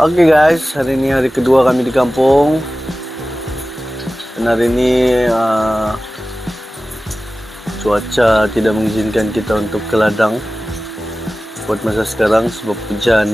Oke guys, hari ini hari kedua kami di kampung. Dan hari ini uh, cuaca tidak mengizinkan kita untuk ke ladang buat masa sekarang sebab hujan.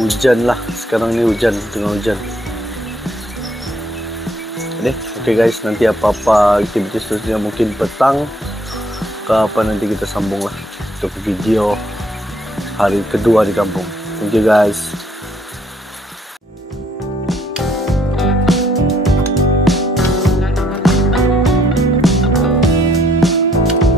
Hujan lah sekarang ini hujan tengah hujan. Oke okay guys nanti apa-apa aktivitas seterusnya mungkin petang ke apa nanti kita sambung lah untuk video hari kedua di kampung thank you guys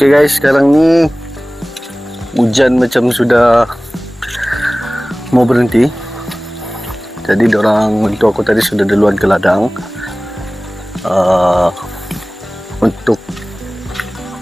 Oke okay guys, sekarang ni hujan macam sudah mau berhenti. Jadi orang untuk aku tadi sudah duluan ke ladang uh, untuk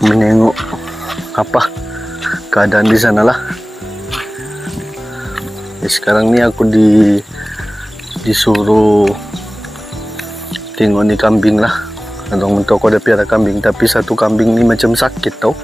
menengok apa keadaan di sana lah. Jadi sekarang ni aku di disuruh tengok ni kambing lah untuk aku ada piara kambing tapi satu kambing ni macam sakit tau.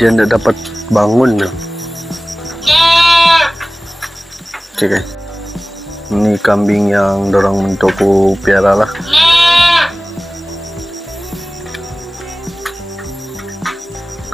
Dia tidak dapat bangun. Ini kambing yang dorang untuk aku piara lah.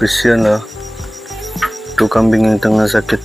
Kesian lah. Tu kambing yang tengah sakit.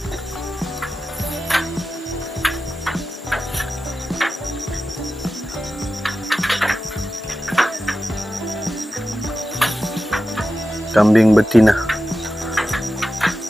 kambing betina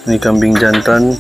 ini kambing jantan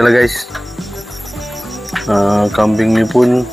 Lah guys. Uh, kambing ini pun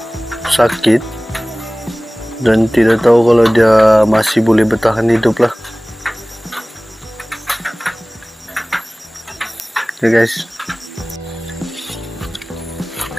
sakit dan tidak tahu kalau dia masih boleh bertahan hidup lah. Oke okay guys.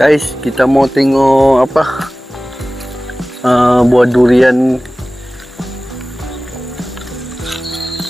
Guys kita mau tengok apa? Uh, buah durian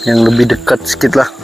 yang lebih dekat sedikit lah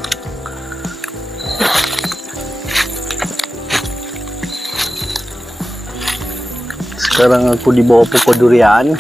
sekarang aku di bawah pokok durian.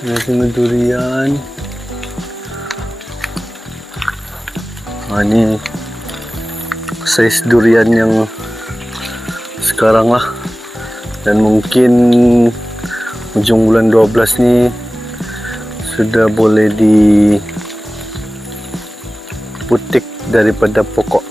Ini durian. Nah, ini size durian yang sekarang lah. Dan mungkin ujung bulan 12 ni sudah boleh diputik daripada pokok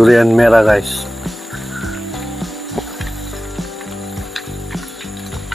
durian merah guys.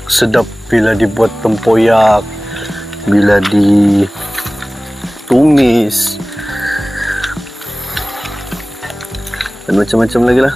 Sedap bila dibuat tempoyak bila ditumis. Dan macam-macam lagi lah.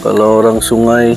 Kalau orang sungai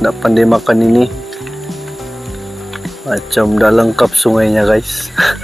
nak pandai makan ini macam dah lengkap sungainya guys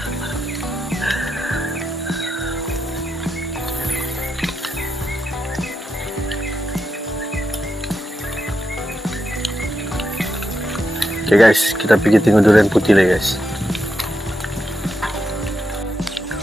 Oke okay guys, kita pergi tengok durian putih lah guys.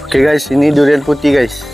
Oke okay guys, ini durian putih guys.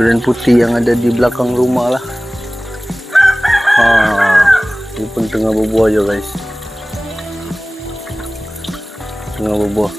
durian putih yang ada di belakang rumah lah ha, ini pun tengah berbuah je guys tengah berbuah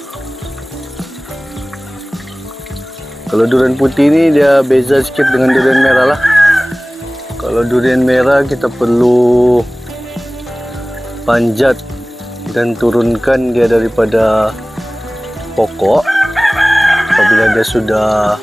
kalau durian putih ni dia beza sikit dengan durian merah lah kalau durian merah kita perlu panjat dan turunkan dia daripada pokok. Apabila dia sudah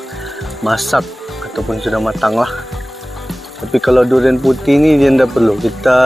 masak ataupun sudah matang lah. Tapi kalau durian putih ni dia tidak perlu. Kita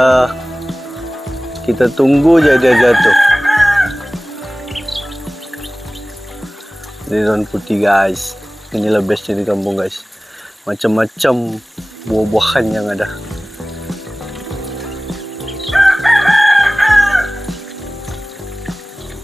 kita tunggu je dia jatuh. Durian putih guys. Inilah bestnya di kampung guys. Macam-macam buah-buahan yang ada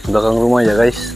belakang rumah ya guys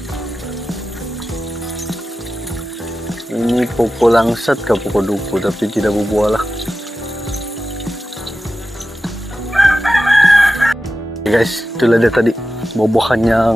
Ini pokok langsat ke pokok duku tapi tidak berbuah lah. guys, itulah dia tadi buah-buahan yang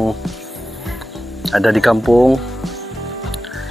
ada di kampung.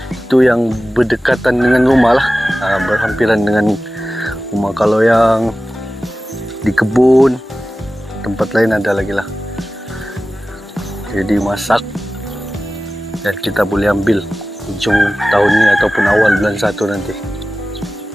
Itu yang berdekatan dengan rumah lah, uh, berhampiran dengan rumah. Kalau yang di kebun, tempat lain ada lagi lah. Jadi masak dan kita boleh ambil ujung tahun ini ataupun awal bulan satu nanti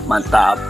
mantap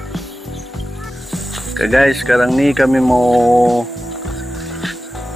oke guys sekarang ni kami mau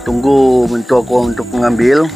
tunggu mentua aku untuk mengambil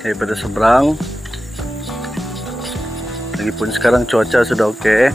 daripada seberang lagipun sekarang cuaca sudah oke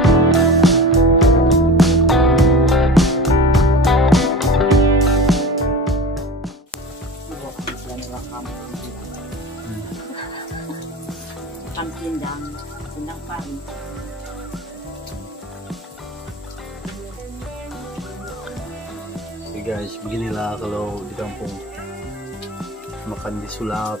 sulap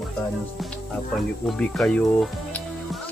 makan apa di ubi kayu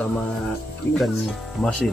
sama ikan masin.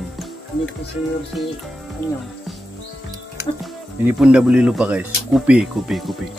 Ini sayur si anyong. Ini pun dah boleh lupa guys. Kupi kupi kupi.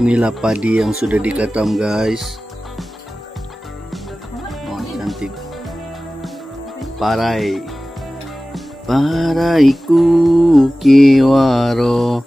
Inilah padi yang sudah dikatam guys parai. Paraiku kiwaro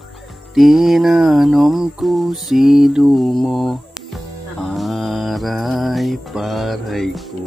tinanomku sidumo parai paraiku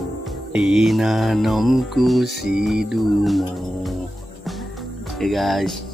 tinanomku sidumo oke okay, guys.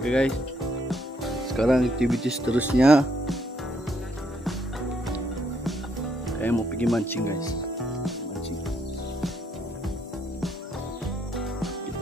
Okay, guys. Sekarang aktivitas seterusnya. Saya mau pergi mancing guys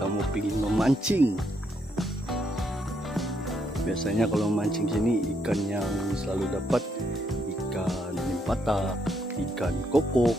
mau pergi memancing? Biasanya kalau mancing sini ikan yang selalu dapat ikan limpata ikan kokok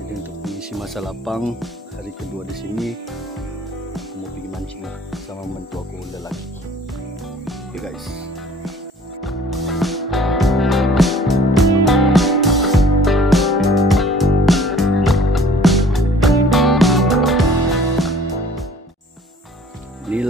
jadi untuk mengisi masa lapang hari kedua di sini mau pergi mancing sama mentua aku lelaki. Oke okay, guys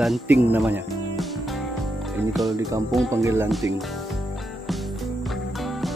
lanting namanya ini kalau di kampung panggil lanting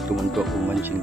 itu mentua aku mancing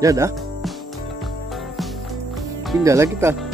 Ya dah. Pindahlah kita.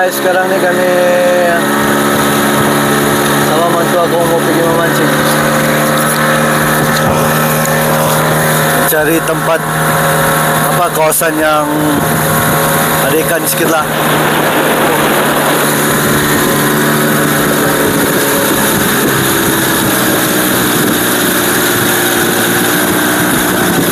Guys, sekarang nih kami sama mantu aku mau pergi memancing. Cari tempat apa kawasan yang ada ikan sedikit lah.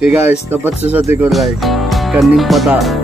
Oke Oke guys, dapat sesuatu ekor guys. Ikan nimpata.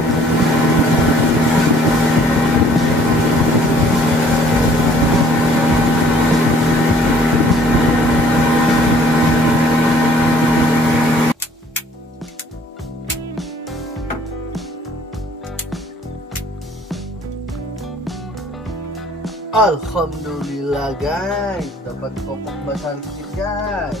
Alhamdulillah guys, dapat basah dikit guys.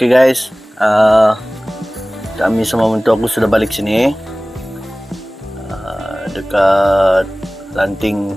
Oke guys, uh, kami sama mentua aku sudah balik sini uh, dekat lanting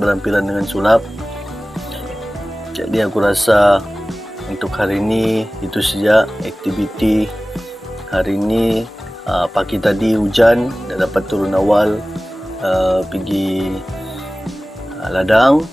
berampilan dengan sulap. Jadi aku rasa untuk hari ini itu saja aktiviti hari ini. Uh, pagi tadi hujan dan dapat turun awal uh, pergi uh, ladang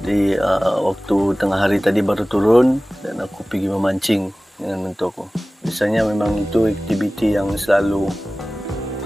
Jadi uh, waktu tengah hari tadi baru turun dan aku pergi memancing dengan mentua aku. Biasanya memang itu aktiviti yang selalu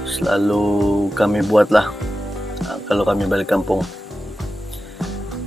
selalu kami buat lah uh, kalau kami balik kampung.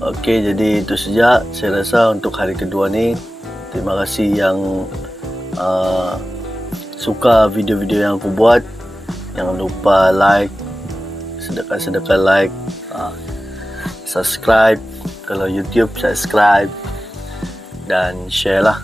Okey, jadi itu saja saya rasa untuk hari kedua ni. Terima kasih yang uh, suka video-video yang aku buat. Jangan lupa like, sedekah-sedekah like, uh, subscribe kalau YouTube subscribe dan share lah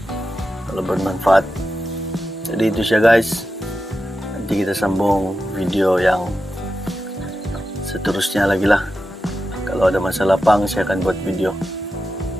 kalau bermanfaat jadi itu saja guys nanti kita sambung video yang seterusnya lagi lah kalau ada masa lapang saya akan buat video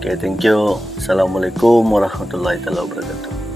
Oke, thank you. Assalamualaikum warahmatullahi wabarakatuh.